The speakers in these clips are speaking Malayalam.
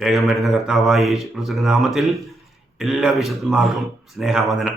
വേഗം വരുന്ന കർത്താവായ യേശു ക്രിസ്തുവിന്റെ നാമത്തിൽ എല്ലാ വിശുദ്ധന്മാർക്കും സ്നേഹവന്ദനം.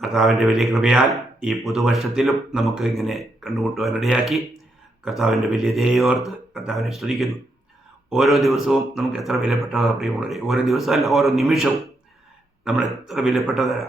കർത്താവിന്റെ വലിയ കൃപയാൽ ഈ പുതുവർഷത്തിലും നമുക്ക് ഇങ്ങനെ കണ്ടുമുട്ടുവാനിടയാക്കി കർത്താവിന്റെ വലിയ ദേയോർത്ത് കർത്താവിനെ സ്തുതിക്കുന്നു. ഓരോ ദിവസവും നമുക്ക് എത്ര വിലപ്പെട്ടതാണ് പ്രിയമുള്ളവരെ. ഓരോ ദിവസമല്ല ഓരോ നിമിഷവും നമ്മൾ എത്ര വിലപ്പെട്ടതാണ്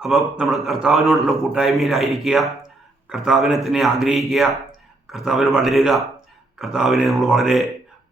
അപ്പം നമ്മൾ കർത്താവിനോടുള്ള കൂട്ടായ്മയിലായിരിക്കുക കർത്താവിനെ തന്നെ ആഗ്രഹിക്കുക കർത്താവിൽ വളരുക കർത്താവിനെ നമ്മൾ വളരെ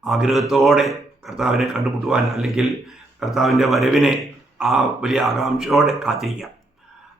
ആഗ്രഹത്തോടെ കർത്താവിനെ കണ്ടുമുട്ടുവാൻ അല്ലെങ്കിൽ കർത്താവിന്റെ വരവിനെ ആ വലിയ ആകാംക്ഷയോടെ കാത്തിരിക്കാം.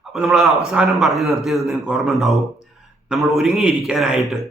അപ്പോൾ നമ്മൾ അവസാനം പറഞ്ഞു നിർത്തിയത് നിങ്ങൾക്ക് ഓർമ്മ ഉണ്ടാവും നമ്മൾ ഒരുങ്ങിയിരിക്കാനായിട്ട്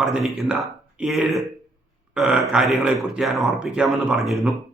പറഞ്ഞിരിക്കുന്ന ഏഴ് കാര്യങ്ങളെക്കുറിച്ച് ഞാൻ ഓർപ്പിക്കാമെന്ന് പറഞ്ഞിരുന്നു.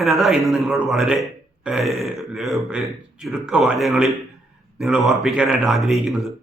ഞാനതാ ഇന്ന് നിങ്ങളോട് വളരെ ചുരുക്കവാചകങ്ങളിൽ നിങ്ങൾ ഓർപ്പിക്കാനായിട്ട് ആഗ്രഹിക്കുന്നത്.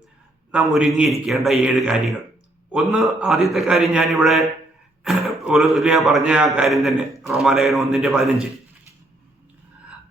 നാം ഒരുങ്ങിയിരിക്കേണ്ട ഏഴ് കാര്യങ്ങൾ. ഒന്ന് ആദ്യത്തെ കാര്യം ഞാനിവിടെ തുല്യ പറഞ്ഞ ആ കാര്യം തന്നെ. റോമാലേഖനം ഒന്നിന്റെ പതിനഞ്ച്.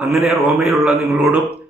അങ്ങനെ റോമയിലുള്ള നിങ്ങളോടും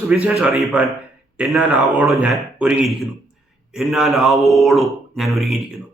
സുവിശേഷം അറിയിപ്പാൻ എന്നാലാവോളം ഞാൻ ഒരുങ്ങിയിരിക്കുന്നു. എന്നാലാവോളം ഞാൻ ഒരുങ്ങിയിരിക്കുന്നു.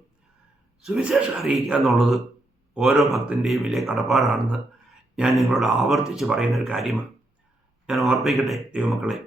സുവിശേഷം അറിയിക്കുക എന്നുള്ളത് ഓരോ ഭക്തന്റെയും വലിയ കടപ്പാടാണെന്ന് ഞാൻ നിങ്ങളോട് ആവർത്തിച്ച് പറയുന്ന ഒരു കാര്യമാണ്. ഞാൻ ഓർപ്പിക്കട്ടെ ദൈവമക്കളെ.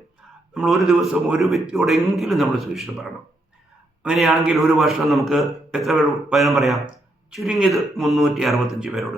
നമ്മൾ ഒരു ദിവസം ഒരു വ്യക്തിയോടെങ്കിലും നമ്മൾ സുവിശേഷം പറയണം. അങ്ങനെയാണെങ്കിൽ ഒരു വർഷം നമുക്ക് എത്ര പേർ പതിനം പറയാം? ചുരുങ്ങിയത് മുന്നൂറ്റി അറുപത്തഞ്ച് പേരോട്.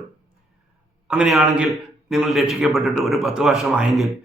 അങ്ങനെയാണെങ്കിൽ നിങ്ങൾ രക്ഷിക്കപ്പെട്ടിട്ട് ഒരു പത്ത് വർഷമായെങ്കിൽ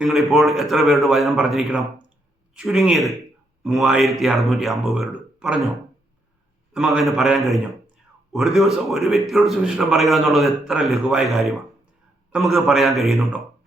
നിങ്ങളിപ്പോൾ എത്ര പേരോട് വചനം പറഞ്ഞിരിക്കണം? ചുരുങ്ങിയത് മൂവായിരത്തി അറുന്നൂറ്റി അമ്പത് പേരോട്. പറഞ്ഞോ? നമുക്കതിന് പറയാൻ കഴിഞ്ഞു? ഒരു ദിവസം ഒരു വ്യക്തിയോട് സുവിശേഷം പറയുക എന്നുള്ളത് എത്ര ലഘുവായ കാര്യമാണ്. നമുക്ക് പറയാൻ കഴിയുന്നുണ്ടോ?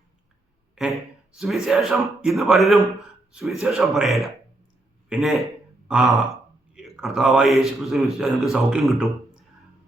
ഏ സുവിശേഷം ഇന്ന് പലരും സുവിശേഷം പറയല. പിന്നെ ആ കർത്താവായ യേശു ക്രിസ്തു നിനക്ക് സൗഖ്യം കിട്ടും.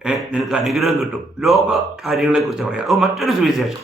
നിനക്ക് അനുഗ്രഹം കിട്ടും. ലോക കാര്യങ്ങളെക്കുറിച്ച് പറയാം. അത് മറ്റൊരു സുവിശേഷം.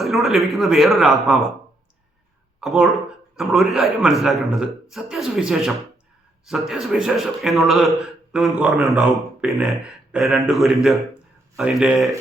അതിലൂടെ ലഭിക്കുന്ന വേറൊരു ആത്മാവാണ് അപ്പോൾ നമ്മൾ ഒരു കാര്യം മനസ്സിലാക്കേണ്ടത് സത്യസുവിശേഷം. സത്യസുവിശേഷം എന്നുള്ളത് നിങ്ങൾക്ക് ഓർമ്മയുണ്ടാവും. പിന്നെ രണ്ട് കുരിന്ത് അതിന്റെ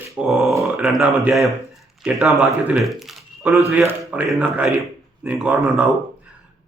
രണ്ടാം അധ്യായം എട്ടാം വാക്യത്തിൽ പൗലോസ്ലിയ പറയുന്ന കാര്യം നിങ്ങൾക്ക് ഓർമ്മയുണ്ടാവും.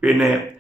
പിന്നെ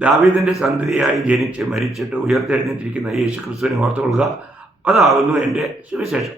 ദാവീദിന്റെ സന്തതിയായി ജനിച്ച് മരിച്ചിട്ട് ഉയർത്തെഴുന്നേറ്റിരിക്കുന്ന യേശു ക്രിസ്തുവിനെ ഓർത്തുകൊള്ളുക. അതാകുന്നു എന്റെ സുവിശേഷം.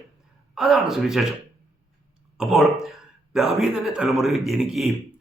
അതാണ് സുവിശേഷം. അപ്പോൾ ദാവീദിന്റെ തലമുറയിൽ ജനിക്കുകയും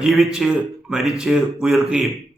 ജീവിച്ച് മരിച്ച് ഉയർക്കുകയും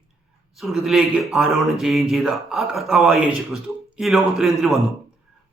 സ്വർഗത്തിലേക്ക് ആരോഹണം ചെയ്യുകയും ചെയ്ത ആ കർത്താവായ യേശു ക്രിസ്തു ഈ ലോകത്തിൽ എന്തിനു വന്നു?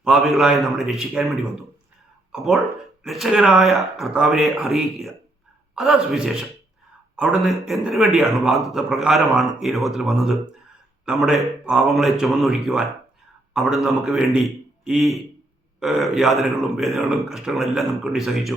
പാപികളായ നമ്മളെ രക്ഷിക്കാൻ വേണ്ടി വന്നു. അപ്പോൾ രക്ഷകനായ കർത്താവിനെ അറിയിക്കുക. അതാ സുവിശേഷം. അവിടുന്ന് എന്തിനു വേണ്ടിയാണ് വാഗ്ദത്ത പ്രകാരമാണ് ഈ ലോകത്തിൽ വന്നത്? നമ്മുടെ പാവങ്ങളെ ചുമന്നൊഴിക്കുവാൻ അവിടുന്ന് നമുക്ക് വേണ്ടി ഈ യാതനകളും വേദനകളും കഷ്ടങ്ങളും എല്ലാം നമുക്ക് വേണ്ടി സഹിച്ചു.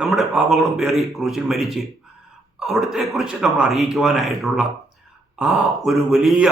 നമ്മുടെ പാപങ്ങളും പേറി ക്രൂശിൽ മരിച്ച് അവിടത്തെക്കുറിച്ച് നമ്മൾ അറിയിക്കുവാനായിട്ടുള്ള ആ ഒരു വലിയ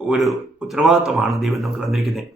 ഒരു ഉത്തരവാദിത്തമാണ് ദൈവം നമുക്ക് തന്നിരിക്കുന്നത്.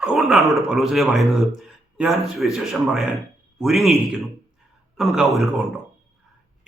അതുകൊണ്ടാണ് ഇവിടെ പലോസിലെ പറയുന്നത് ഞാൻ സുവിശേഷം പറയാൻ ഒരുങ്ങിയിരിക്കുന്നു. നമുക്ക് ആ ഒരുക്കമുണ്ടോ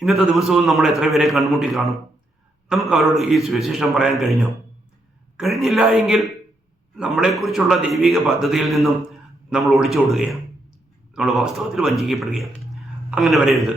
ഇന്നത്തെ ദിവസവും നമ്മൾ എത്ര പേരെ കണ്ടുമുട്ടി കാണും? നമുക്ക് അവരോട് ഈ സുവിശേഷം പറയാൻ കഴിഞ്ഞോ? കഴിഞ്ഞില്ല എങ്കിൽ നമ്മളെക്കുറിച്ചുള്ള ദൈവിക പദ്ധതിയിൽ നിന്നും നമ്മൾ ഒളിച്ചോടുകയാണ് നമ്മൾ വാസ്തവത്തിൽ വഞ്ചിക്കപ്പെടുകയാണ്. അങ്ങനെ വരരുത്.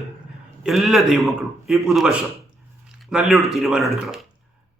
എല്ലാ ദൈവമക്കളും ഈ പുതുവർഷം നല്ലൊരു തീരുമാനം എടുക്കണം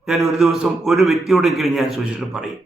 ഞാൻ ഒരു ദിവസം ഒരു വ്യക്തിയോടെങ്കിലും ഞാൻ സൂചിച്ചിട്ട് പറയും.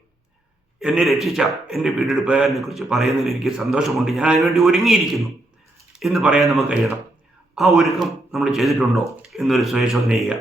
എന്നെ രക്ഷിച്ച എന്റെ വീടെടുപ്പുകാരനെ കുറിച്ച് പറയുന്നതിൽ എനിക്ക് സന്തോഷമുണ്ട്. ഞാൻ അതിനുവേണ്ടി ഒരുങ്ങിയിരിക്കുന്നു എന്ന് പറയാൻ നമുക്ക് കഴിയണം. ആ ഒരുക്കം നമ്മൾ ചെയ്തിട്ടുണ്ടോ എന്നൊരു സ്വയശോധന ചെയ്യുക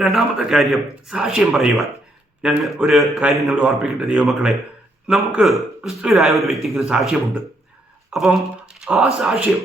രണ്ടാമത്തെ കാര്യം സാക്ഷ്യം പറയുവാൻ. ഞാൻ ഒരു കാര്യം നിങ്ങൾ ഓർപ്പിക്കേണ്ട ദൈവമക്കളെ. നമുക്ക് ക്രിസ്തുവിനായ ഒരു വ്യക്തിക്ക് ഒരു സാക്ഷ്യമുണ്ട്. അപ്പം ആ സാക്ഷ്യം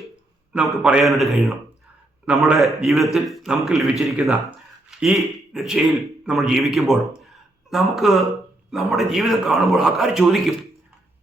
നമുക്ക് പറയാനായിട്ട് കഴിയണം. നമ്മുടെ ജീവിതത്തിൽ നമുക്ക് ലഭിച്ചിരിക്കുന്ന ഈ രക്ഷയിൽ നമ്മൾ ജീവിക്കുമ്പോൾ നമുക്ക് നമ്മുടെ ജീവിതം കാണുമ്പോൾ ആൾക്കാർ ചോദിക്കും.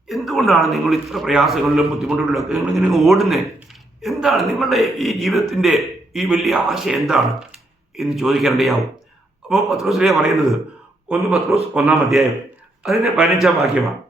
എന്തുകൊണ്ടാണ് നിങ്ങൾ ഇത്ര പ്രയാസങ്ങളിലും ബുദ്ധിമുട്ടുകളിലും ഒക്കെ നിങ്ങളിങ്ങനെ ഓടുന്നത് എന്താണ് നിങ്ങളുടെ ഈ ജീവിതത്തിന്റെ ഈ വലിയ ആശ എന്താണ് എന്ന് ചോദിക്കാനിടയാവും അപ്പോൾ പത്രോസിലെ പറയുന്നത് ഒന്ന് പത്രോസ് ഒന്നാം അധ്യായം. അതിന് പതിനഞ്ചാം വാക്യമാണ്.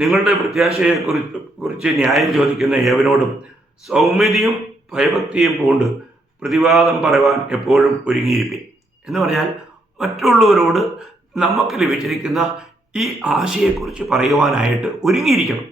നിങ്ങളുടെ പ്രത്യാശയെ കുറിച്ച് കുറിച്ച് ന്യായം ചോദിക്കുന്ന ഏവനോടും സൗമ്യതയും ഭയഭക്തിയും പൂണ്ട് പ്രതിവാദം പറയുവാൻ എപ്പോഴും ഒരുങ്ങിയിരിപ്പി എന്ന് പറഞ്ഞാൽ മറ്റുള്ളവരോട് നമുക്ക് ലഭിച്ചിരിക്കുന്ന ഈ ആശയെക്കുറിച്ച് പറയുവാനായിട്ട് ഒരുങ്ങിയിരിക്കണം.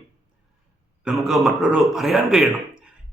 നമുക്ക് മറ്റുള്ളവർ പറയാൻ കഴിയണം.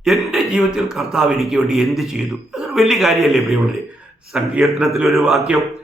എന്റെ ജീവിതത്തിൽ കർത്താവ് എനിക്ക് വേണ്ടി എന്ത് ചെയ്തു? അതൊരു വലിയ കാര്യമല്ലേ പ്രിയമുള്ളത് സങ്കീർത്തനത്തിലൊരു വാക്യം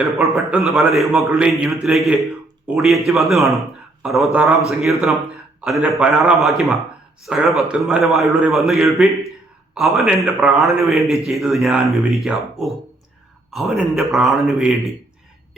ചിലപ്പോൾ പെട്ടെന്ന് പല ദൈവമക്കളുടെയും ജീവിതത്തിലേക്ക് ഓടിയച്ച് വന്നു കാണും. അറുപത്താറാം സങ്കീർത്തനം അതിന്റെ പതിനാറാം വാക്യമാണ് സകല ഭക്തന്മാരുമായുള്ളവരെ വന്നു കേൾപ്പിൻ അവൻ എന്റെ പ്രാണന് വേണ്ടി ചെയ്തത് ഞാൻ വിവരിക്കാം. ഓ അവൻ എന്റെ പ്രാണന് വേണ്ടി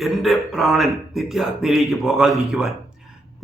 എന്റെ പ്രാണൻ നിത്യാഗ്നിയിലേക്ക് പോകാതിരിക്കുവാൻ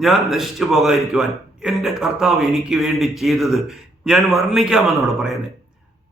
ഞാൻ നശിച്ചു പോകാതിരിക്കുവാൻ എന്റെ കർത്താവ് എനിക്ക് വേണ്ടി ചെയ്തത് ഞാൻ വർണിക്കാമെന്നാണ് പറയുന്നത്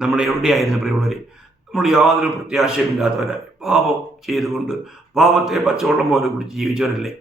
നമ്മൾ എവിടെയായിരുന്നു പ്രിയമുള്ളവരെ? നമ്മൾ യാതൊരു പ്രത്യാശയുമില്ലാത്തവരായി. പാപം ചെയ്തുകൊണ്ട് പാപത്തെ പച്ചവെള്ളം പോലെ കുടിച്ച് ജീവിച്ചവരല്ലേ.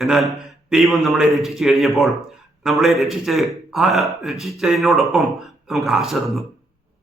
എന്നാൽ ദൈവം നമ്മളെ രക്ഷിച്ചു കഴിഞ്ഞപ്പോൾ നമ്മളെ രക്ഷിച്ച് ആ രക്ഷിച്ചതിനോടൊപ്പം നമുക്ക് ആശ തന്നു.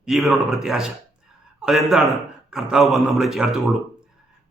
ജീവനോട് പ്രത്യാശ. അതെന്താണ്? കർത്താവ് വന്ന് നമ്മളെ ചേർത്തുകൊള്ളും.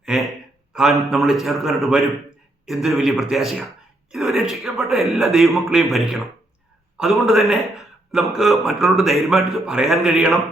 ഏ താൻ നമ്മളെ ചേർക്കാനായിട്ട് വരും. എന്തൊരു വലിയ പ്രത്യാശയാണ് ഇത് രക്ഷിക്കപ്പെട്ട എല്ലാ ദൈവമക്കളെയും ഭരിക്കണം. അതുകൊണ്ട് തന്നെ നമുക്ക് മറ്റുള്ളവരോട് ധൈര്യമായിട്ട് പറയാൻ കഴിയണം.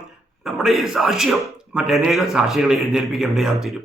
നമ്മുടെ ഈ സാക്ഷ്യം മറ്റനേക സാക്ഷികളെ എഴുന്നേൽപ്പിക്കേണ്ടതായി തീരും.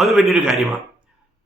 അത് വലിയൊരു കാര്യമാണ്.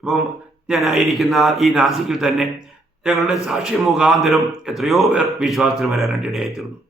ഇപ്പം ഞാനായിരിക്കുന്ന ഈ നാസിക്കിൽ തന്നെ ഞങ്ങളുടെ സാക്ഷി മുഖാന്തരം എത്രയോ പേർ വിശ്വാസത്തിന് വരാനായിട്ട് ഇടയായിത്തീർന്നു.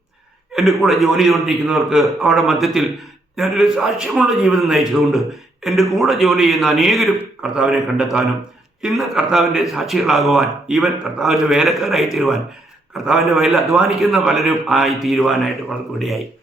എന്റെ കൂടെ ജോലി ചെയ്തുകൊണ്ടിരിക്കുന്നവർക്ക് അവിടെ മധ്യത്തിൽ ഞാനൊരു സാക്ഷ്യമുള്ള ജീവിതം നയിച്ചതുകൊണ്ട് എന്റെ കൂടെ ജോലി ചെയ്യുന്ന അനേകരും കർത്താവിനെ കണ്ടെത്താനും ഇന്ന് കർത്താവിന്റെ സാക്ഷികളാകുവാൻ ഈവൻ കർത്താവിന്റെ വേലക്കാരായി തീരുവാൻ കർത്താവിന്റെ വയലിൽ അധ്വാനിക്കുന്ന പലരും ആയി തീരുവാനായിട്ട് വളരെ ഇടയായി.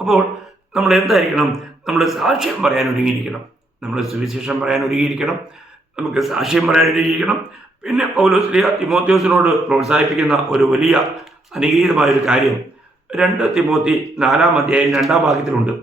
അപ്പോൾ നമ്മൾ എന്തായിരിക്കണം? നമ്മൾ സാക്ഷ്യം പറയാൻ ഒരുങ്ങിയിരിക്കണം. നമ്മൾ സുവിശേഷം പറയാൻ ഒരുങ്ങിയിരിക്കണം. നമുക്ക് സാക്ഷ്യം പറയാൻ ഒരുങ്ങിയിരിക്കണം. പിന്നെ പൗലോസ്ലിയ തിമോത്യോസിനോട് പ്രോത്സാഹിപ്പിക്കുന്ന ഒരു വലിയ അനുഗ്രഹീതമായ ഒരു കാര്യം. രണ്ട് തിമോത്തി നാലാം അധ്യായം രണ്ടാം ഭാഗത്തിലുണ്ട്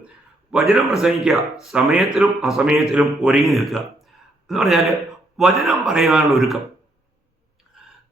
വചനം പ്രസംഗിക്കുക സമയത്തിലും അസമയത്തിലും ഒരുങ്ങി നിൽക്കുക. എന്ന് പറഞ്ഞാൽ വചനം പറയാനുള്ള ഒരുക്കം.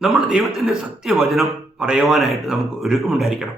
നമ്മൾ ദൈവത്തിന്റെ സത്യവചനം പറയുവാനായിട്ട് നമുക്ക് ഒരുക്കമുണ്ടായിരിക്കണം.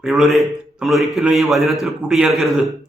പ്രിയമുള്ളവരെ നമ്മൾ ഒരിക്കലും ഈ വചനത്തിൽ കൂട്ടിച്ചേർക്കരുത്.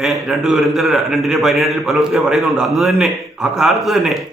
രണ്ട് ദുരന്തര രണ്ടിന്റെ പതിനേഴിൽ പലർക്കും പറയുന്നുണ്ട്. അന്ന് തന്നെ ആ കാലത്ത് തന്നെ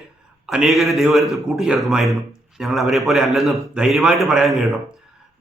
അനേകരെ ദൈവത്തിൽ കൂട്ടിച്ചേർക്കുമായിരുന്നു. ഞങ്ങൾ അവരെ പോലെ അല്ലെന്ന് ധൈര്യമായിട്ട് പറയാൻ കേട്ടോ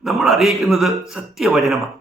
നമ്മൾ അറിയിക്കുന്നത് സത്യവചനമാണ്.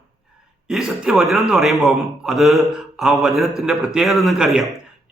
ഈ സത്യവചനം എന്ന് പറയുമ്പം അത് ആ വചനത്തിന്റെ പ്രത്യേകത നിങ്ങൾക്കറിയാം.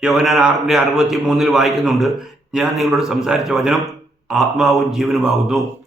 യോഹനാൻ ആറിന്റെ അറുപത്തി മൂന്നിൽ വായിക്കുന്നുണ്ട് ഞാൻ നിങ്ങളോട് സംസാരിച്ച വചനം ആത്മാവും ജീവനുമാകുന്നു.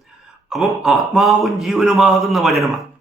അപ്പം ആത്മാവും ജീവനുമാകുന്ന വചനമാണ്.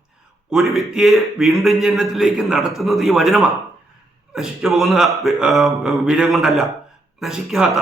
ഒരു വ്യക്തിയെ വീണ്ടും ജനനത്തിലേക്ക് നടത്തുന്നത് ഈ വചനമാണ്. നശിച്ചു പോകുന്ന വീര്യം കൊണ്ടല്ല നശിക്കാത്ത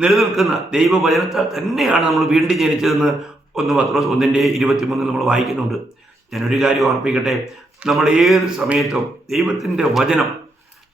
നിലനിൽക്കുന്ന ദൈവവചനത്താൽ തന്നെയാണ് നമ്മൾ വീണ്ടും ജനിച്ചതെന്ന് ഒന്ന് പത്രോസ് ഒന്നിന്റെ ഇരുപത്തിമൂന്നിൽ നമ്മൾ വായിക്കുന്നുണ്ട്. ഞാനൊരു കാര്യം ഓർപ്പിക്കട്ടെ. നമ്മൾ ഏത് സമയത്തും ദൈവത്തിന്റെ വചനം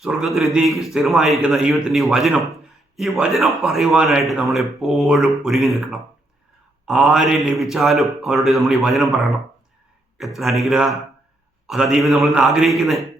സ്വർഗത്തിൽ സ്ഥിരമായിരിക്കുന്ന ദൈവത്തിന്റെ ഈ വചനം ഈ വചനം പറയുവാനായിട്ട് നമ്മൾ എപ്പോഴും ഒരുങ്ങി നിൽക്കണം. ആരെ ലഭിച്ചാലും അവരോട് നമ്മൾ ഈ വചനം പറയണം. എത്ര അനുഗ്രഹ. അതാ ദൈവം നമ്മളിന്ന് ആഗ്രഹിക്കുന്നത്.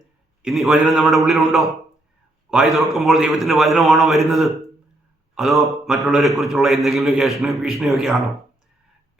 ഇന്ന് ഈ വചനം നമ്മുടെ ഉള്ളിലുണ്ടോ? വായി തുറക്കുമ്പോൾ ദൈവത്തിന്റെ വചനമാണോ വരുന്നത്? അതോ മറ്റുള്ളവരെ കുറിച്ചുള്ള എന്തെങ്കിലും ഭീഷണിയോ ഒക്കെ ആണോ?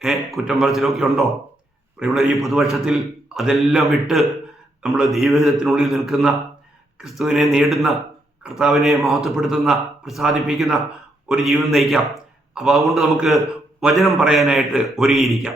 ഏ കുറ്റം പറച്ചിലൊക്കെ ഉണ്ടോ? ഇവിടെ ഈ പുതുവർഷത്തിൽ അതെല്ലാം വിട്ട് നമ്മൾ ദൈവഹിതത്തിനുള്ളിൽ നിൽക്കുന്ന ക്രിസ്തുവിനെ നേടുന്ന കർത്താവിനെ മഹത്വപ്പെടുത്തുന്ന പ്രസാദിപ്പിക്കുന്ന ഒരു ജീവൻ നയിക്കാം. അപ്പോൾ അതുകൊണ്ട് നമുക്ക് വചനം പറയാനായിട്ട് ഒരുങ്ങിയിരിക്കാം.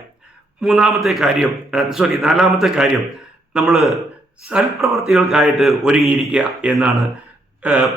മൂന്നാമത്തെ കാര്യം സോറി നാലാമത്തെ കാര്യം നമ്മൾ സൽപ്രവർത്തികൾക്കായിട്ട് ഒരുങ്ങിയിരിക്കുക എന്നാണ്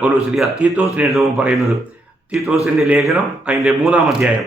പൗലോസ്ലിയ തീത്തോസിന് എഴുതുമ്പോൾ പറയുന്നത്. തീത്തോസിന്റെ ലേഖനം അതിന്റെ മൂന്നാം അധ്യായം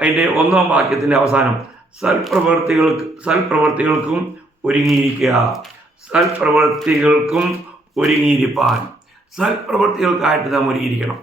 അതിന്റെ ഒന്നാം വാക്യത്തിന്റെ അവസാനം. സൽപ്രവർത്തികൾക്ക് സൽപ്രവർത്തികൾക്കും ഒരുങ്ങിയിരിക്കുക. സൽപ്രവർത്തികൾക്കും ഒരുങ്ങിയിരിപ്പാൻ. സൽപ്രവർത്തികൾക്കായിട്ട് നാം ഒരുങ്ങിയിരിക്കണം.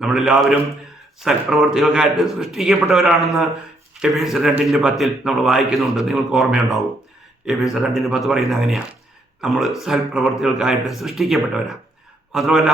നമ്മളെല്ലാവരും സൽപ്രവർത്തികൾക്കായിട്ട് സൃഷ്ടിക്കപ്പെട്ടവരാണെന്ന് എഫ് എസ് രണ്ടിന്റെ പത്തിൽ നമ്മൾ വായിക്കുന്നുണ്ട്. നിങ്ങൾക്ക് ഓർമ്മയുണ്ടാവും. എഫ് എസ് രണ്ടിന്റെ പത്ത് പറയുന്നത് അങ്ങനെയാണ് നമ്മൾ സൽപ്രവർത്തികൾക്കായിട്ട് സൃഷ്ടിക്കപ്പെട്ടവരാണ് മാത്രമല്ല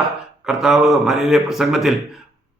കർത്താവ് മലയിലെ പ്രസംഗത്തിൽ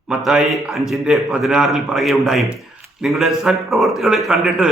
മത്തായി അഞ്ചിന്റെ പതിനാറിൽ പറയുകയുണ്ടായി നിങ്ങളുടെ സൽപ്രവർത്തികളെ കണ്ടിട്ട്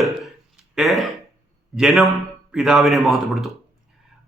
ജനം പിതാവിനെ മഹത്വപ്പെടുത്തും.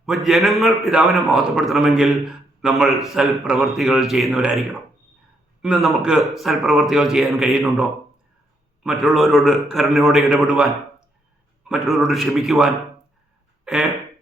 അപ്പോൾ ജനങ്ങൾ പിതാവിനെ മഹത്വപ്പെടുത്തണമെങ്കിൽ നമ്മൾ സൽപ്രവർത്തികൾ ചെയ്യുന്നവരായിരിക്കണം. ഇന്ന് നമുക്ക് സൽപ്രവർത്തികൾ ചെയ്യാൻ കഴിയുന്നുണ്ടോ? മറ്റുള്ളവരോട് കരുണയോടെ ഇടപെടുവാൻ മറ്റുള്ളവരോട് ക്ഷമിക്കുവാൻ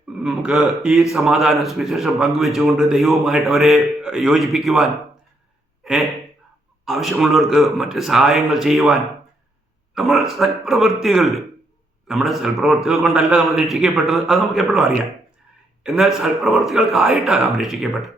നമുക്ക് ഈ സമാധാന സുവിശേഷം പങ്കുവെച്ചുകൊണ്ട് ദൈവവുമായിട്ട് അവരെ യോജിപ്പിക്കുവാൻ ആവശ്യമുള്ളവർക്ക് മറ്റ് സഹായങ്ങൾ ചെയ്യുവാൻ നമ്മൾ സൽപ്രവൃത്തികളിൽ നമ്മുടെ സൽപ്രവൃത്തികൾ കൊണ്ടല്ല നമ്മൾ രക്ഷിക്കപ്പെട്ടത് അത് നമുക്ക് എപ്പോഴും അറിയാം. എന്നാൽ സൽപ്രവൃത്തികൾക്കായിട്ടാണ് നാം രക്ഷിക്കപ്പെട്ടത്.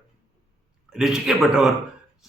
രക്ഷിക്കപ്പെട്ടവർ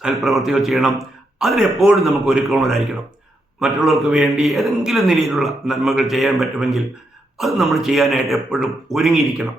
സൽപ്രവൃത്തികൾ ചെയ്യണം. അതിനെപ്പോഴും നമുക്ക് ഒരുക്കമുള്ളതായിരിക്കണം മറ്റുള്ളവർക്ക് വേണ്ടി ഏതെങ്കിലും നിലയിലുള്ള നന്മകൾ ചെയ്യാൻ പറ്റുമെങ്കിൽ അത് നമ്മൾ ചെയ്യാനായിട്ട് എപ്പോഴും ഒരുങ്ങിയിരിക്കണം.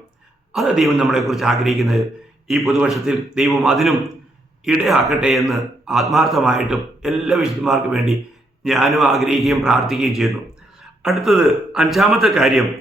അത് ദൈവം നമ്മളെക്കുറിച്ച് ആഗ്രഹിക്കുന്നത്. ഈ പുതുവർഷത്തിൽ ദൈവം അതിനും ഇടയാക്കട്ടെ എന്ന് ആത്മാർത്ഥമായിട്ടും എല്ലാ വിശുദ്ധന്മാർക്കും വേണ്ടി ഞാനും ആഗ്രഹിക്കുകയും പ്രാർത്ഥിക്കുകയും ചെയ്യുന്നു. അടുത്തത് അഞ്ചാമത്തെ കാര്യം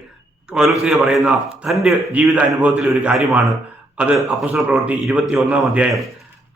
പൗലോസിനെ പറയുന്ന തന്റെ ജീവിതാനുഭവത്തിലെ ഒരു കാര്യമാണ്. അത് അപ്പസ്വര പ്രവൃത്തി ഇരുപത്തി ഒന്നാം അധ്യായം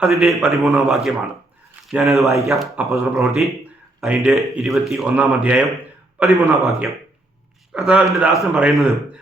അതിന്റെ പതിമൂന്നാം വാക്യമാണ്. ഞാനത് വായിക്കാം. അപ്പസ്വര പ്രവൃത്തി അതിന്റെ ഇരുപത്തി ഒന്നാം അധ്യായം പതിമൂന്നാം വാക്യം. കർത്താവിന്റെ ദാസൻ പറയുന്നത്.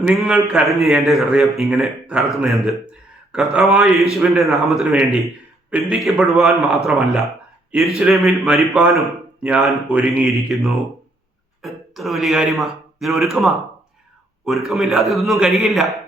നിങ്ങൾ കരഞ്ഞ് എന്റെ ഹൃദയം ഇങ്ങനെ തകർക്കുന്ന എന്ത് കർത്താവായ യേശുവിന്റെ നാമത്തിന് വേണ്ടി ബന്ധിക്കപ്പെടുവാൻ മാത്രമല്ല യെരുശലേമിൽ മരിപ്പാനും ഞാൻ ഒരുങ്ങിയിരിക്കുന്നു. എത്ര വലിയ കാര്യമാ. ഇതിന് ഒരുക്കമാ. ഒരുക്കമില്ലാതെ ഇതൊന്നും കഴിയില്ല.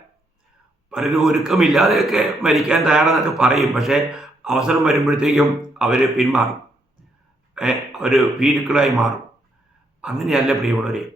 പലരും ഒരുക്കമില്ലാതെയൊക്കെ മരിക്കാൻ തയ്യാറെന്നൊക്കെ പറയും. പക്ഷേ അവസരം വരുമ്പോഴത്തേക്കും അവർ പിന്മാറും. അവർ ഭീരുക്കളായി മാറും. അങ്ങനെയല്ല പ്രിയമുള്ളവരെ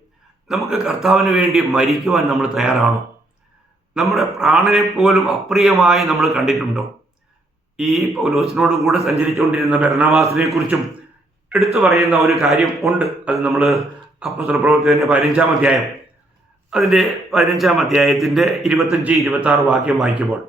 നമുക്ക് കർത്താവിന് വേണ്ടി മരിക്കുവാൻ നമ്മൾ തയ്യാറാണോ? നമ്മുടെ പ്രാണനെ പോലും അപ്രിയമായി നമ്മൾ കണ്ടിട്ടുണ്ടോ? ഈ പൗലോസിനോട് കൂടെ സഞ്ചരിച്ചുകൊണ്ടിരുന്ന ഭരണവാസിനെ കുറിച്ചും എടുത്തു പറയുന്ന ഒരു കാര്യം ഉണ്ട്. അത് നമ്മൾ അപ്പസ്വല പ്രവർത്തകന്റെ പതിനഞ്ചാം അധ്യായം അതിന്റെ പതിനഞ്ചാം അധ്യായത്തിന്റെ ഇരുപത്തഞ്ച് ഇരുപത്തി ആറ് വാക്യം വായിക്കുമ്പോൾ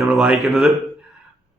നമ്മൾ വായിക്കുന്നത്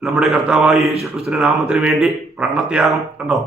നമ്മുടെ കർത്താവായ യേശു ക്രിസ്തുവിന്റെ നാമത്തിന് വേണ്ടി പ്രാണത്യാഗം കണ്ടോ?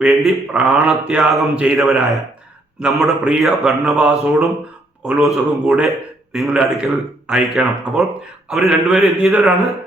വേണ്ടി പ്രാണത്യാഗം ചെയ്തവരായ നമ്മുടെ പ്രിയ ഭരണവാസോടും പൗലോസോടും കൂടെ നിങ്ങളുടെ അടുക്കൽ അയക്കണം. അപ്പോൾ അവർ രണ്ടുപേരും എന്ത് ചെയ്തവരാണ്?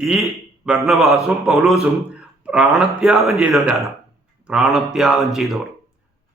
ഈ ഭരണവാസും പൗലോസും പ്രാണത്യാഗം ചെയ്തവരാണ്. പ്രാണത്യാഗം ചെയ്തവർ.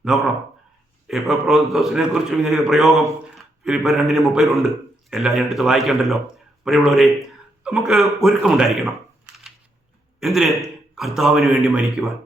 നോക്കണം. ഇപ്പോൾ പ്രോസിനെ കുറിച്ച് ഇങ്ങനെ പ്രയോഗം ഇപ്പം രണ്ടിന് മുപ്പതിലുണ്ട് എല്ലാം ഞാൻ എടുത്ത് വായിക്കണ്ടല്ലോ. പ്രിയമുള്ളവരെ നമുക്ക് ഒരുക്കമുണ്ടായിരിക്കണം. എന്തിന്? കർത്താവിന് വേണ്ടി മരിക്കുവാൻ.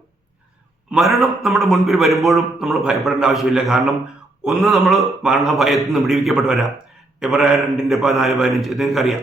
മരണം നമ്മുടെ മുൻപിൽ വരുമ്പോഴും നമ്മൾ ഭയപ്പെടേണ്ട ആവശ്യമില്ല. കാരണം ഒന്ന് നമ്മൾ മരണഭയത്തിൽ നിന്ന് വിടിവിക്കപ്പെട്ടവരാ. എബ്രായ രണ്ടിന്റെ പതിനാല് പതിനഞ്ച് നിങ്ങൾക്കറിയാം.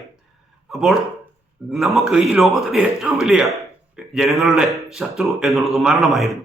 അപ്പോൾ നമുക്ക് ഈ ലോകത്തിലെ ഏറ്റവും വലിയ ജനങ്ങളുടെ ശത്രു എന്നുള്ളത് മരണമായിരുന്നു.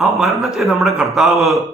ആ മരണത്തെ നമ്മുടെ കർത്താവ്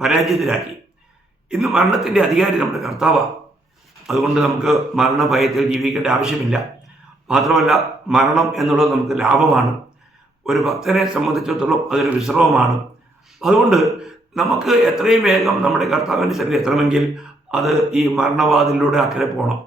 പരാജയത്തിലാക്കി ഇന്ന് മരണത്തിന്റെ അധികാരി നമ്മുടെ കർത്താവാണ് അതുകൊണ്ട് നമുക്ക് മരണഭയത്തിൽ ജീവിക്കേണ്ട ആവശ്യമില്ല. മാത്രമല്ല മരണം എന്നുള്ളത് നമുക്ക് ലാഭമാണ്. ഒരു ഭക്തനെ സംബന്ധിച്ചിടത്തോളം അതൊരു വിശ്രമമാണ്. അതുകൊണ്ട് നമുക്ക് എത്രയും വേഗം നമ്മുടെ കർത്താവിന്റെ ശരീരം എത്തണമെങ്കിൽ അത് ഈ മരണവാതിലൂടെ അക്കരെ പോകണം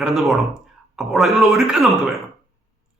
കിടന്നു പോകണം അപ്പോൾ അതിനുള്ള ഒരുക്കം നമുക്ക് വേണം.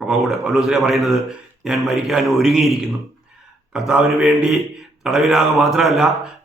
അപ്പോൾ അവിടെ പൗലോസിലെ പറയുന്നത് ഞാൻ മരിക്കാൻ ഒരുങ്ങിയിരിക്കുന്നു. കർത്താവിന് വേണ്ടി തടവിലാകെ മാത്രമല്ല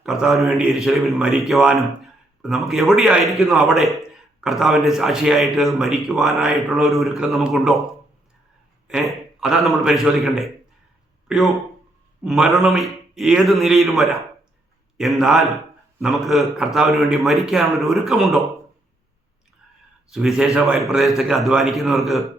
കർത്താവിന് വേണ്ടി എരിശലമിൽ മരിക്കുവാനും നമുക്ക് എവിടെയായിരിക്കുന്നു അവിടെ കർത്താവിന്റെ സാക്ഷിയായിട്ട് മരിക്കുവാനായിട്ടുള്ള ഒരു ഒരുക്കം നമുക്കുണ്ടോ? ഏ? അതാണ് നമ്മൾ പരിശോധിക്കേണ്ടേ. പ്രിയോ മരണം ഏത് നിലയിലും വരാം. എന്നാൽ നമുക്ക് കർത്താവിന് വേണ്ടി മരിക്കാനുള്ളൊരു ഒരുക്കമുണ്ടോ? സുവിശേഷ വയൽപ്രദേശത്തൊക്കെ അധ്വാനിക്കുന്നവർക്ക്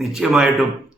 നിശ്ചയമായിട്ടും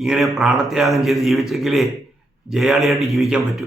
ഇങ്ങനെ പ്രാണത്യാഗം ചെയ്ത് ജീവിച്ചെങ്കിലേ ജയാളിയായിട്ട് ജീവിക്കാൻ പറ്റൂ.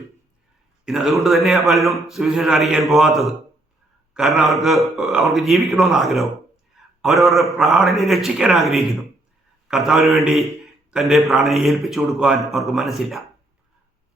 ഇന്ന് അതുകൊണ്ട് തന്നെ പലരും സുവിശേഷം അറിയിക്കാൻ പോകാത്തത് കാരണം അവർക്ക് അവർക്ക് ജീവിക്കണമെന്ന് ആഗ്രഹം. അവരവരുടെ പ്രാണനെ രക്ഷിക്കാൻ ആഗ്രഹിക്കുന്നു. കർത്താവിന് വേണ്ടി തന്റെ പ്രാണനെ ഏൽപ്പിച്ചു കൊടുക്കുവാൻ അവർക്ക് മനസ്സില്ല.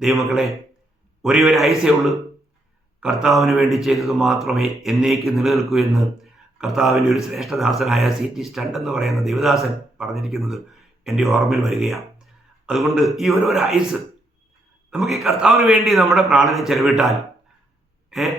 ദൈവമക്കളെ ഒരേ ഒരു ഐസേ ഉള്ളൂ. കർത്താവിന് വേണ്ടി ചെയ്തത് മാത്രമേ എന്നേക്ക് നിലനിൽക്കൂ എന്ന് കർത്താവിന്റെ ഒരു ശ്രേഷ്ഠദാസനായ സി ടി സ്റ്റണ്ട് എന്ന് പറയുന്ന ദേവദാസൻ പറഞ്ഞിരിക്കുന്നത് എന്റെ ഓർമ്മയിൽ വരികയാണ്. അതുകൊണ്ട് ഈ ഓരോരോ ഐസ് നമുക്ക് ഈ കർത്താവിന് വേണ്ടി നമ്മുടെ പ്രാണനെ ചെലവിട്ടാൽ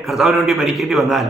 കർത്താവിന് വേണ്ടി മരിക്കേണ്ടി വന്നാൽ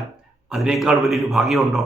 അതിനേക്കാൾ വലിയൊരു ഭാഗ്യമുണ്ടോ?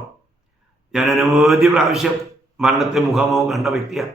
ഞാൻ അനവധി പ്രാവശ്യം മരണത്തെ മുഖാമുഖം കണ്ട വ്യക്തിയാണ്.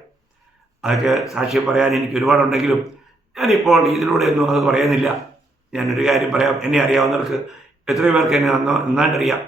അതൊക്കെ സാക്ഷ്യം പറയാൻ എനിക്ക് ഒരുപാടുണ്ടെങ്കിലും ഞാനിപ്പോൾ ഇതിലൂടെയൊന്നും അത് പറയുന്നില്ല. ഞാനൊരു കാര്യം പറയാം. എന്നെ അറിയാവുന്നവർക്ക് എത്രയോ പേർക്ക് എന്നെ നന്ന നന്നായിട്ടറിയാം.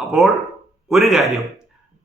അപ്പോൾ ഒരു കാര്യം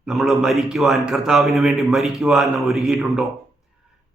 നമ്മൾ മരിക്കുവാൻ കർത്താവിന് വേണ്ടി മരിക്കുവാൻ നമ്മൾ ഒരുക്കിയിട്ടുണ്ടോ?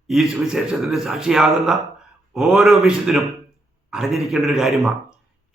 ഈ സുവിശേഷത്തിന്റെ സാക്ഷിയാകുന്ന ഓരോ വിശുദ്ധനും അറിഞ്ഞിരിക്കേണ്ട ഒരു കാര്യമാണ്.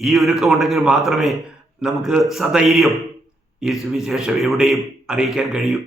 ഈ ഒരുക്കമുണ്ടെങ്കിൽ മാത്രമേ നമുക്ക് സധൈര്യം ഈ സുവിശേഷം എവിടെയും അറിയിക്കാൻ കഴിയൂ.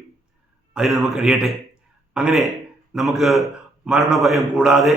അതിന് നമുക്ക് കഴിയട്ടെ. അങ്ങനെ നമുക്ക് മരണഭയം കൂടാതെ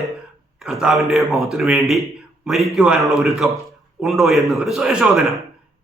കർത്താവിന്റെ മുഖത്തിന് വേണ്ടി മരിക്കുവാനുള്ള ഒരുക്കം ഉണ്ടോ എന്ന് ഒരു സ്വയശോധന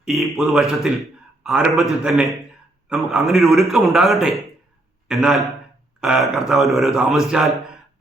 ഈ പുതുവർഷത്തിൽ ആരംഭത്തിൽ തന്നെ നമുക്ക് അങ്ങനെ ഒരു ഒരുക്കം ഉണ്ടാകട്ടെ. എന്നാൽ കർത്താവിന് ഓരോ താമസിച്ചാൽ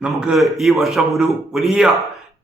നമുക്ക് ഈ വർഷം ഒരു വലിയ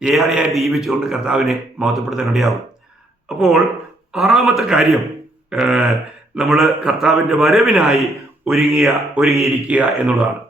ജയാളിയായി ജീവിച്ചുകൊണ്ട് കർത്താവിനെ മഹത്വപ്പെടുത്താനിടയാവും അപ്പോൾ ആറാമത്തെ കാര്യം നമ്മൾ കർത്താവിന്റെ വരവിനായി ഒരുങ്ങിയ ഒരുങ്ങിയിരിക്കുക എന്നുള്ളതാണ്.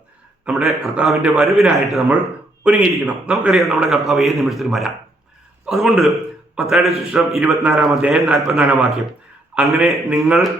നമ്മുടെ കർത്താവിന്റെ വരവിനായിട്ട് നമ്മൾ ഒരുങ്ങിയിരിക്കണം. നമുക്കറിയാം നമ്മുടെ കർത്താവ് ഏത് നിമിഷത്തിലും വരാം. അതുകൊണ്ട് പത്താഴ്ച ശിഷ്ടം ഇരുപത്തിനാലാം അധ്യായം നാൽപ്പത്തിനാലാം വാക്യം. അങ്ങനെ നിങ്ങൾ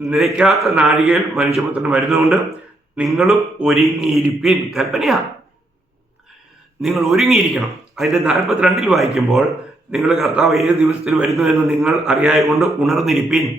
നിലയ്ക്കാത്ത നാഴികയിൽ മനുഷ്യപുത്രൻ വരുന്നതുകൊണ്ട് നിങ്ങളും ഒരുങ്ങിയിരിപ്പിൻ. കൽപ്പനയാ. നിങ്ങൾ ഒരുങ്ങിയിരിക്കണം. അതിന്റെ നാൽപ്പത്തിരണ്ടിൽ വായിക്കുമ്പോൾ നിങ്ങൾ കർത്താവ് ഏത് ദിവസത്തിൽ വരുന്നു എന്ന് നിങ്ങൾ അറിയായ കൊണ്ട് ഉണർന്നിരിപ്പീൻ.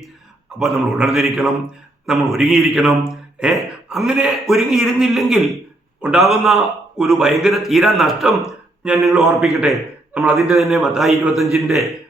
അപ്പോൾ നമ്മൾ ഉണർന്നിരിക്കണം നമ്മൾ ഒരുങ്ങിയിരിക്കണം. ഏ? അങ്ങനെ ഒരുങ്ങിയിരുന്നില്ലെങ്കിൽ ഉണ്ടാകുന്ന ഒരു ഭയങ്കര തീരാ നഷ്ടം ഞാൻ നിങ്ങളെ ഓർപ്പിക്കട്ടെ. നമ്മൾ അതിന്റെ തന്നെ മത്തായി ഇരുപത്തഞ്ചിന്റെ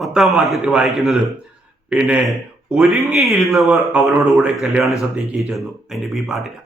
പത്താം വാക്യത്തിൽ വായിക്കുന്നത്. പിന്നെ ഒരുങ്ങിയിരുന്നവർ അവരോടുകൂടെ കല്യാണ സദ്യക്ക് ചെന്നു. അതിന്റെ ബി പാട്ടില്ല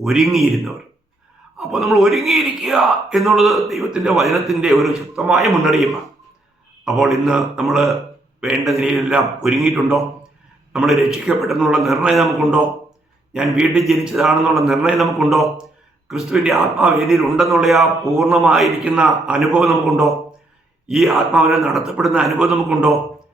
ഒരുങ്ങിയിരുന്നവർ. അപ്പോൾ നമ്മൾ ഒരുങ്ങിയിരിക്കുക എന്നുള്ളത് ദൈവത്തിന്റെ വചനത്തിന്റെ ഒരു ശക്തമായ മുന്നറിയിപ്പാണ്. അപ്പോൾ ഇന്ന് നമ്മൾ വേണ്ട നിലയിലെല്ലാം ഒരുങ്ങിയിട്ടുണ്ടോ? നമ്മൾ രക്ഷിക്കപ്പെട്ടെന്നുള്ള നിർണയം നമുക്കുണ്ടോ? ഞാൻ വീണ്ടും ജനിച്ചതാണെന്നുള്ള നിർണയം നമുക്കുണ്ടോ? ക്രിസ്തുവിന്റെ ആത്മാവ് എന്നിൽ ഉണ്ടെന്നുള്ള ആ പൂർണമായിരിക്കുന്ന അനുഭവം നമുക്കുണ്ടോ? ഈ ആത്മാവിനെ നടത്തപ്പെടുന്ന അനുഭവം നമുക്കുണ്ടോ?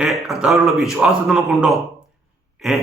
ഏ കർത്താവിനുള്ള വിശ്വാസം നമുക്കുണ്ടോ? ഏ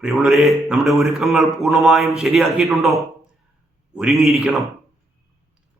പ്രിയമുള്ളവരെ നമ്മുടെ ഒരുക്കങ്ങൾ പൂർണമായും ശരിയാക്കിയിട്ടുണ്ടോ? ഒരുങ്ങിയിരിക്കണം.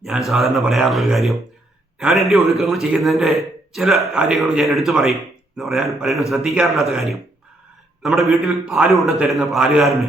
ഞാൻ സാധാരണ പറയാറുള്ളൊരു കാര്യം. ഞാൻ എന്റെ ഒരുക്കങ്ങൾ ചെയ്യുന്നതിന്റെ ചില കാര്യങ്ങൾ ഞാൻ എടുത്തു പറയും എന്ന് പറഞ്ഞാൽ പലരും ശ്രദ്ധിക്കാറില്ലാത്ത കാര്യം. നമ്മുടെ വീട്ടിൽ പാൽ കൊണ്ട് തരുന്ന പാലുകാരന്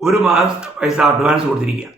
ഒരു മാസത്തെ പൈസ അഡ്വാൻസ് കൊടുത്തിരിക്കുക.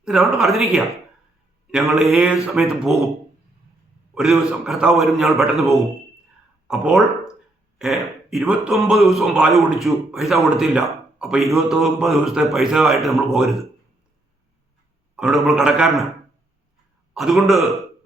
എന്നിട്ട് അവരോട് പറഞ്ഞിരിക്കുക ഞങ്ങൾ ഏത് സമയത്ത് പോകും. ഒരു ദിവസം കർത്താവ് വരും ഞങ്ങൾ പെട്ടെന്ന് പോകും. അപ്പോൾ ഇരുപത്തൊമ്പത് ദിവസവും പാൽ കുടിച്ചു പൈസ കൊടുത്തില്ല. അപ്പോൾ ഇരുപത്തൊമ്പത് ദിവസത്തെ പൈസ ആയിട്ട് നമ്മൾ പോകരുത്. അവിടെ നമ്മൾ കടക്കാരനാണ് അതുകൊണ്ട്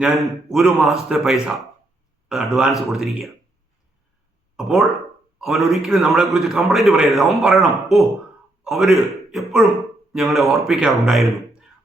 ഞാൻ ഒരു മാസത്തെ പൈസ അഡ്വാൻസ് കൊടുത്തിരിക്കുക. അപ്പോൾ അവൻ ഒരിക്കലും നമ്മളെക്കുറിച്ച് കംപ്ലൈന്റ് പറയരുത്. അവൻ പറയണം ഓ അവർ എപ്പോഴും ഞങ്ങളെ ഓർപ്പിക്കാറുണ്ടായിരുന്നു.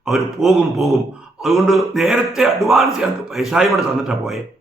അവർ പോകും പോകും. അതുകൊണ്ട് നേരത്തെ അഡ്വാൻസ് ഞങ്ങൾക്ക് പൈസയും കൂടെ തന്നിട്ടാണ് പോയെ.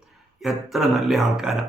എത്ര നല്ല ആൾക്കാരാണ്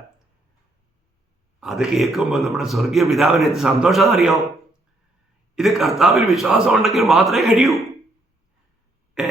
അത് കേൾക്കുമ്പോൾ നമ്മുടെ സ്വർഗീയ പിതാവിന് എന്ത് സന്തോഷമാണെന്ന് സന്തോഷമെന്നറിയാമോ ഇത് കർത്താവിൽ വിശ്വാസം ഉണ്ടെങ്കിൽ മാത്രമേ കഴിയൂ. ഏ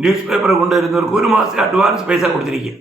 ന്യൂസ് പേപ്പർ കൊണ്ടുവരുന്നവർക്ക് ഒരു മാസത്തെ അഡ്വാൻസ് പൈസ കൊടുത്തിരിക്കുക.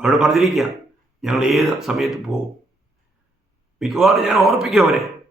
അവിടെ പറഞ്ഞിരിക്കുക ഞങ്ങൾ ഏത് സമയത്ത് പോകും? മിക്കവാറും ഞാൻ ഓർപ്പിക്കും അവരെ.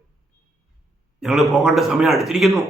ഞങ്ങൾ പോകേണ്ട സമയം അടുത്തിരിക്കുന്നു.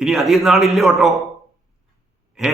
ഇനി അധികം നാളില്ല കേട്ടോ. ഏ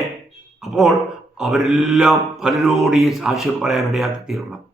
അപ്പോൾ അവരെല്ലാം പലരോട് ഈ സാക്ഷ്യം പറയാനിടയാക്കി തീരണം.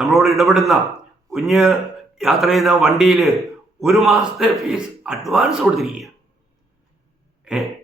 നമ്മളോട് ഇടപെടുന്ന കുഞ്ഞ് യാത്ര ചെയ്യുന്ന വണ്ടിയിൽ ഒരു മാസത്തെ ഫീസ് അഡ്വാൻസ് കൊടുത്തിരിക്കുക. ഏ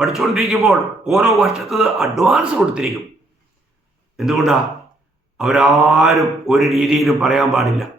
പഠിച്ചുകൊണ്ടിരിക്കുമ്പോൾ ഓരോ വർഷത്തത് അഡ്വാൻസ് കൊടുത്തിരിക്കും. എന്തുകൊണ്ടാണ് അവരാരും ഒരു രീതിയിലും പറയാൻ പാടില്ല.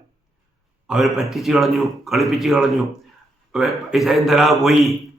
അവർ പറ്റിച്ച് കളഞ്ഞു കളിപ്പിച്ച് കളഞ്ഞു. പൈസയും തരാതെ പോയി.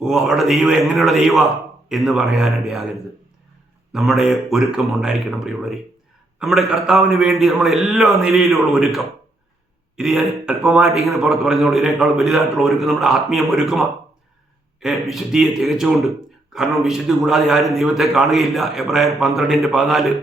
ഓ അവരുടെ ദൈവം എങ്ങനെയുള്ള ദൈവ എന്ന് പറയാനിടയാകരുത്. നമ്മുടെ ഒരുക്കം ഉണ്ടായിരിക്കണം പ്രിയമുള്ളവരെ. നമ്മുടെ കർത്താവിന് വേണ്ടി നമ്മൾ എല്ലാ നിലയിലുള്ള ഒരുക്കം. ഇത് ഞാൻ അല്പമായിട്ട് ഇങ്ങനെ പുറത്ത് പറഞ്ഞോളൂ ഇതിനേക്കാൾ വലുതായിട്ടുള്ള ഒരുക്കം നമ്മുടെ ആത്മീയ ഒരുക്കമാണ് വിശുദ്ധിയെ തികച്ചുകൊണ്ട്. കാരണം വിശുദ്ധി കൂടാതെ ആരും ദൈവത്തെ കാണുകയില്ല. എബ്രായർ പന്ത്രണ്ടിന്റെ പതിനാല്.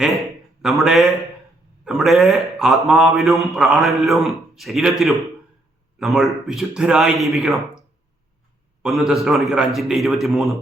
ഏ നമ്മുടെ നമ്മുടെ ആത്മാവിലും പ്രാണനിലും ശരീരത്തിലും നമ്മൾ വിശുദ്ധരായി ജീവിക്കണം. ഒന്ന് ദശലോണിക്കർ അഞ്ചിന്റെ ഇരുപത്തി മൂന്ന്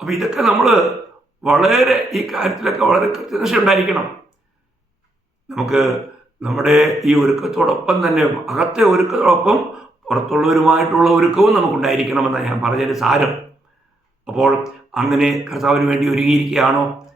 അപ്പം ഇതൊക്കെ നമ്മൾ വളരെ ഈ കാര്യത്തിലൊക്കെ വളരെ കൃത്യനിഷ്ഠ ഉണ്ടായിരിക്കണം. നമുക്ക് നമ്മുടെ ഈ ഒരുക്കത്തോടൊപ്പം തന്നെ അകത്തെ ഒരുക്കത്തോടൊപ്പം പുറത്തുള്ളവരുമായിട്ടുള്ള ഒരുക്കവും നമുക്കുണ്ടായിരിക്കണമെന്നാണ് ഞാൻ പറഞ്ഞതിന് സാരം. അപ്പോൾ അങ്ങനെ കർത്താവിന് വേണ്ടി ഒരുങ്ങിയിരിക്കുകയാണോ?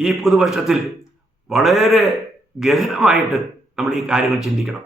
ഈ പുതുവർഷത്തിൽ വളരെ ഗഹനമായിട്ട് നമ്മൾ ഈ കാര്യങ്ങൾ ചിന്തിക്കണം.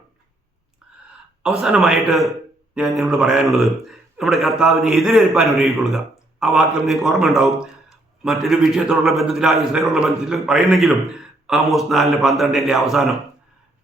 അവസാനമായിട്ട് ഞാൻ നിങ്ങളോട് പറയാനുള്ളത് നമ്മുടെ കർത്താവിനെ എതിരേൽപ്പാൻ ഒരുങ്ങിക്കൊള്ളുക. ആ വാക്യം നിങ്ങൾക്ക് ഓർമ്മയുണ്ടാവും. മറ്റൊരു വിഷയത്തോടുള്ള ബന്ധത്തിൽ ആ ഇസ്രയോടുള്ള ബന്ധത്തിൽ പറയുന്നെങ്കിലും ആ ആമോസ് നാലിന്റെ പന്ത്രണ്ടിന്റെ അവസാനം.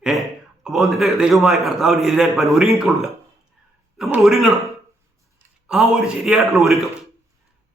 ഏ? അപ്പോൾ നിന്റെ ദൈവമായ കർത്താവിനെ എതിരേൽപ്പാൻ ഒരുങ്ങിക്കൊള്ളുക. നമ്മൾ ഒരുങ്ങണം. ആ ഒരു ശരിയായിട്ടുള്ള ഒരുക്കം.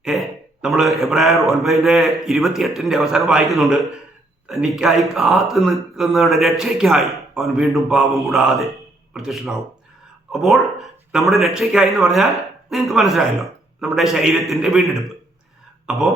ഏ? നമ്മൾ എബ്രായർ ഒൻപതിന്റെ ഇരുപത്തിയെട്ടിന്റെ അവസാനം വായിക്കുന്നുണ്ട്. തനിക്കായി കാത്തു നിൽക്കുന്നവരുടെ രക്ഷയ്ക്കായി അവൻ വീണ്ടും പാപം കൂടാതെ പ്രത്യക്ഷനാവും. അപ്പോൾ നമ്മുടെ രക്ഷയ്ക്കായി എന്ന് പറഞ്ഞാൽ നിങ്ങൾക്ക് മനസ്സിലായല്ലോ നമ്മുടെ ശരീരത്തിന്റെ വീണ്ടെടുപ്പ്. അപ്പോൾ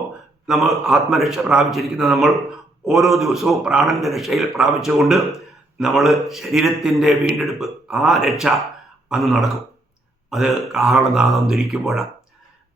നമ്മൾ ആത്മരക്ഷ പ്രാപിച്ചിരിക്കുന്ന നമ്മൾ ഓരോ ദിവസവും പ്രാണന്റെ രക്ഷയിൽ പ്രാപിച്ചുകൊണ്ട് നമ്മൾ ശരീരത്തിന്റെ വീണ്ടെടുപ്പ് ആ രക്ഷ അന്ന് നടക്കും. അത് കാഹളനാദം ധരിക്കുമ്പോഴാണ്.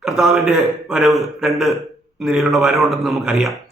കർത്താവിന്റെ വരവ് രണ്ട് നിലയിലുള്ള വരവുണ്ടെന്ന് നമുക്കറിയാം.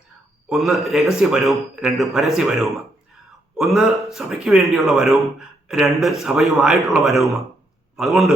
ഒന്ന് രഹസ്യപരവും രണ്ട് പരസ്യപരവുമാണ്. ഒന്ന് സഭയ്ക്ക് വേണ്ടിയുള്ള വരവും രണ്ട് സഭയുമായിട്ടുള്ള വരവുമാണ്. അതുകൊണ്ട്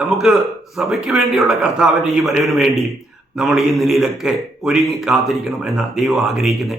നമുക്ക് സഭയ്ക്ക് വേണ്ടിയുള്ള കർത്താവിന്റെ ഈ വരവിന് വേണ്ടി നമ്മൾ ഈ നിലയിലൊക്കെ ഒരുങ്ങി കാത്തിരിക്കണം എന്ന ദൈവം ആഗ്രഹിക്കുന്നത്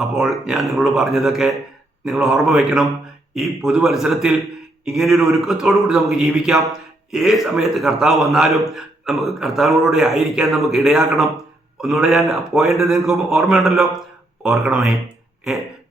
അപ്പോൾ ഞാൻ നിങ്ങളോട് പറഞ്ഞതൊക്കെ നിങ്ങൾ ഓർമ്മ വയ്ക്കണം ഈ പൊതുമത്സരത്തിൽ ഇങ്ങനെയൊരു ഒരുക്കത്തോടു കൂടി നമുക്ക് ജീവിക്കാം. ഏത് സമയത്ത് കർത്താവ് വന്നാലും നമുക്ക് കർത്താവിനോടെ ആയിരിക്കാൻ നമുക്ക് ഇടയാക്കണം. ഒന്നുകൂടെ ഞാൻ പോയിന്റ് നിങ്ങൾക്ക് ഓർമ്മയുണ്ടല്ലോ? ഓർക്കണമേ.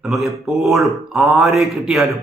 നമുക്ക് എപ്പോഴും ആരെ കിട്ടിയാലും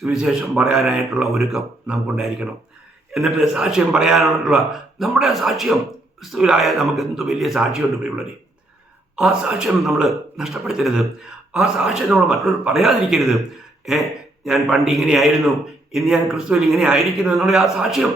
സുവിശേഷം പറയാനായിട്ടുള്ള ഒരുക്കം നമുക്കുണ്ടായിരിക്കണം. എന്നിട്ട് സാക്ഷ്യം പറയാനുള്ള നമ്മുടെ സാക്ഷ്യം ക്രിസ്തുവിലായ നമുക്ക് എന്ത് വലിയ സാക്ഷ്യമുണ്ട് പ്രിയുള്ളവരെ ആ സാക്ഷ്യം നമ്മൾ നഷ്ടപ്പെടുത്തരുത്. ആ സാക്ഷ്യം നമ്മൾ മറ്റുള്ളവർ പറയാതിരിക്കരുത്. ഏ ഞാൻ പണ്ട് ഇങ്ങനെയായിരുന്നു ഇന്ന് ഞാൻ ക്രിസ്തുവിൽ ഇങ്ങനെ ആയിരിക്കുന്നു എന്നുള്ള ആ സാക്ഷ്യം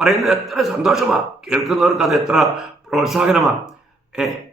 പറയുന്നത് എത്ര സന്തോഷമാണ് കേൾക്കുന്നവർക്ക് അത് എത്ര പ്രോത്സാഹനമാണ്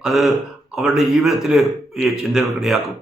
അത് അവരുടെ ജീവിതത്തിൽ ഈ ചിന്തകൾക്കിടയാക്കും.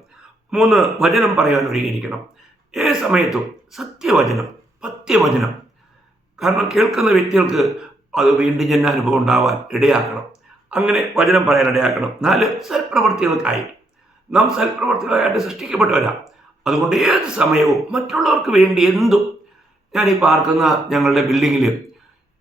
മൂന്ന് വചനം പറയാൻ ഒരുങ്ങിയിരിക്കണം. ഏ സമയത്തും സത്യവചനം പത്യവചനം. കാരണം കേൾക്കുന്ന വ്യക്തികൾക്ക് അത് വീണ്ടും ജന അനുഭവം ഉണ്ടാവാൻ ഇടയാക്കണം. അങ്ങനെ വചനം പറയാൻ ഇടയാക്കണം. നാല് സൽപ്രവർത്തികൾക്കായി. നാം സൽപ്രവർത്തികളായിട്ട് സൃഷ്ടിക്കപ്പെട്ടവരാ. അതുകൊണ്ട് ഏത് സമയവും മറ്റുള്ളവർക്ക് വേണ്ടി എന്തും. ഞാൻ ഈ പാർക്കുന്ന ഞങ്ങളുടെ ബിൽഡിങ്ങിൽ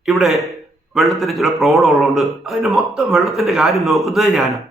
ഇവിടെ വെള്ളത്തിന് ചില പ്രോബ്ലം ഉള്ളതുകൊണ്ട് അതിന്റെ മൊത്തം വെള്ളത്തിന്റെ കാര്യം നോക്കുന്നത് ഞാനാണ്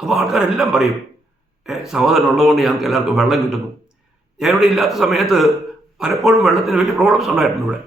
അപ്പോൾ ആൾക്കാരെല്ലാം പറയും സഹോദരൻ ഉള്ളതുകൊണ്ട് ഞങ്ങൾക്ക് എല്ലാവർക്കും വെള്ളം കിട്ടുന്നു. ഞാനിവിടെ ഇല്ലാത്ത സമയത്ത് പലപ്പോഴും വെള്ളത്തിന് വലിയ പ്രോബ്ലംസ് ഉണ്ടായിട്ടുണ്ട് ഇവിടെ.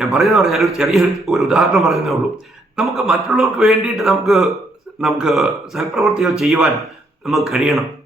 ഞാൻ പറയുന്നത് പറഞ്ഞാൽ ഒരു ചെറിയ ഒരു ഉദാഹരണം പറയുന്നേ ഉള്ളൂ. നമുക്ക് മറ്റുള്ളവർക്ക് വേണ്ടിയിട്ട് നമുക്ക് നമുക്ക് സൽപ്രവർത്തികൾ ചെയ്യുവാൻ നമുക്ക് കഴിയണം.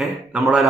ഏ നമ്മളെ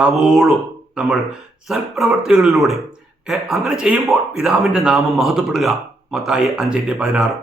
നമ്മൾ സൽപ്രവർത്തികളിലൂടെ. അങ്ങനെ ചെയ്യുമ്പോൾ പിതാവിന്റെ നാമം മഹത്വപ്പെടുക. മത്തായി അഞ്ചിന്റെ പതിനാറ്.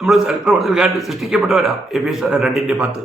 നമ്മൾ സൽപ്രവർത്തികൾക്കായിട്ട് സൃഷ്ടിക്കപ്പെട്ടവരാ എഫ് എസ് രണ്ടിന്റെ പത്ത്.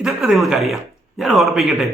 ഇതൊക്കെ നിങ്ങൾക്കറിയാം. ഞാൻ ഓർപ്പിക്കട്ടെ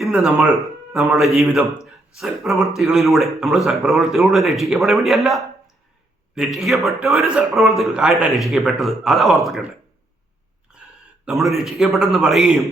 ഇന്ന് നമ്മൾ നമ്മുടെ ജീവിതം സൽപ്രവർത്തികളിലൂടെ നമ്മൾ സൽപ്രവർത്തികളിലൂടെ രക്ഷിക്കപ്പെടാൻ വേണ്ടിയല്ല രക്ഷിക്കപ്പെട്ടവർ സൽപ്രവർത്തികൾക്കായിട്ടാണ് രക്ഷിക്കപ്പെട്ടത്. അതാ ഓർത്തിക്കേണ്ടത് നമ്മൾ രക്ഷിക്കപ്പെട്ടെന്ന് പറയുകയും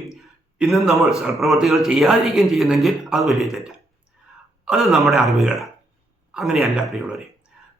ഇന്നും നമ്മൾ സൽപ്രവർത്തികൾ ചെയ്യാതിരിക്കുകയും ചെയ്യുന്നെങ്കിൽ അത് വലിയ തെറ്റാണ് അത് നമ്മുടെ അറിവുകളാണ് അങ്ങനെയല്ല പ്രിയമുള്ളവരെ.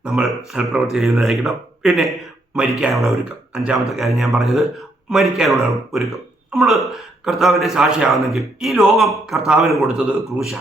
നമ്മൾ സൽപ്രവൃത്തി ചെയ്യുന്നതായിരിക്കണം. പിന്നെ മരിക്കാനുള്ള ഒരുക്കം. അഞ്ചാമത്തെ കാര്യം ഞാൻ പറഞ്ഞത് മരിക്കാനുള്ള ഒരുക്കം. നമ്മൾ കർത്താവിന്റെ സാക്ഷിയാകുന്നെങ്കിൽ ഈ ലോകം കർത്താവിന് കൊടുത്തത് ക്രൂശ.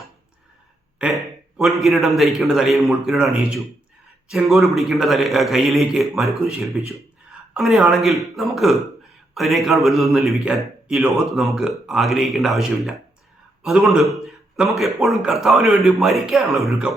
ഏ പൊൻകിരീടം ധരിക്കേണ്ട തലയിൽ മുൾക്കിരീടം അണിയിച്ചു. ചെങ്കോൽ പിടിക്കേണ്ട തല കയ്യിലേക്ക് മരക്കുരു ശേൽപ്പിച്ചു. അങ്ങനെയാണെങ്കിൽ നമുക്ക് അതിനേക്കാൾ വലുതൊന്നും ലഭിക്കാൻ ഈ ലോകത്ത് നമുക്ക് ആഗ്രഹിക്കേണ്ട ആവശ്യമില്ല. അതുകൊണ്ട് നമുക്ക് എപ്പോഴും കർത്താവിന് വേണ്ടി മരിക്കാനുള്ള ഒരുക്കം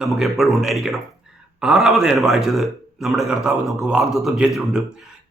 നമുക്ക് എപ്പോഴും ഉണ്ടായിരിക്കണം. ആറാമത് വായിച്ചത് നമ്മുടെ കർത്താവ് നമുക്ക് വാഗ്ദത്വം ചെയ്തിട്ടുണ്ട്.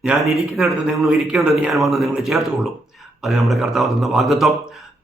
ഞാൻ ഇരിക്കുന്നിടത്ത് നിങ്ങൾ ഇരിക്കേണ്ടത് ഞാൻ വന്ന് നിങ്ങളെ ചേർത്തുകൊള്ളും. അത് നമ്മുടെ കർത്താവ് തന്ന വാഗ്ദത്വം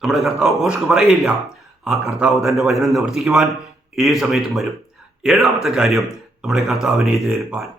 നമ്മുടെ കർത്താവ് ഘോഷക്ക് പറയില്ല ആ കർത്താവ് തന്റെ വചനം നിവർത്തിക്കുവാൻ ഈ സമയത്തും വരും. ഏഴാമത്തെ കാര്യം നമ്മുടെ കർത്താവിനെ എതിരേൽപ്പാൻ.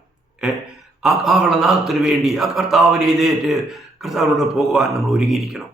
ആ കാഹളനാഥത്തിന് വേണ്ടി ആ കർത്താവിനെ എതിരേറ്റ് കർത്താവിനോട് പോകുവാൻ നമ്മൾ ഒരുങ്ങിയിരിക്കണം.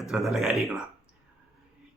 എത്ര നല്ല കാര്യങ്ങളാണ്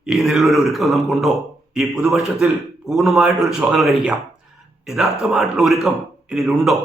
ഈ നിലയിലൊരു ഒരുക്കം നമുക്കുണ്ടോ? ഈ പുതുവർഷത്തിൽ പൂർണമായിട്ടൊരു ശോധന കഴിക്കാം. യഥാർത്ഥമായിട്ടുള്ള ഒരുക്കം ഇതിലുണ്ടോ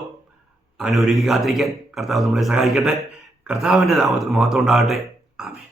അങ്ങനെ ഒരുങ്ങി കാത്തിരിക്കാൻ കർത്താവ് നമ്മളെ സഹായിക്കട്ടെ. കർത്താവിന്റെ നാമത്തിൽ മഹത്വം ഉണ്ടാകട്ടെ. ആമേ